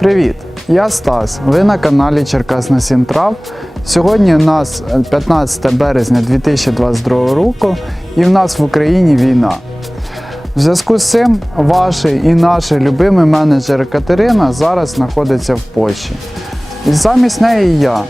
Привіт! Я Стас. Ви на каналі Черкас на 7 трав. Сьогодні у нас е, 15 березня 2022 року і в нас в Україні війна. В зв'язку з цим ваш і наш любимий менеджер Катерина зараз знаходиться в Польщі. І замість неї я.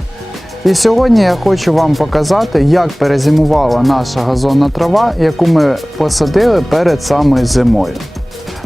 І сьогодні я хочу вам показати, як перезимувала наша газонна трава, яку ми посадили перед самою зимою.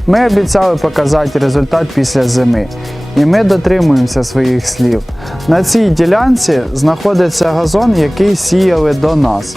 Ми обіцяли показати результат після зими, і ми дотримуємося своїх слів. На цій ділянці знаходиться газон, який сіяли до нас.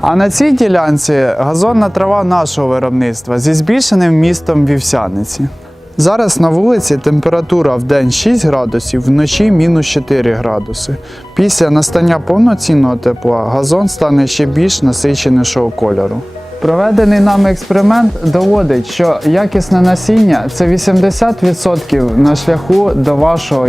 А на цій ділянці газонна трава нашого виробництва зі збільшеним містом вівсяниці. Зараз на вулиці температура в день 6 градусів, вночі мінус 4 градуси. Після настання повноцінного тепла газон стане ще більш насиченішого кольору. Проведений нами експеримент доводить, що якісне насіння це 80% на шляху до вашого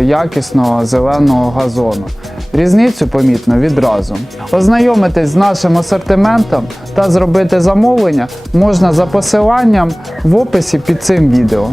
якісного зеленого газону. Різницю помітно відразу. Ознайомитись з нашим асортиментом та зробити замовлення можна за посиланням в описі під цим відео.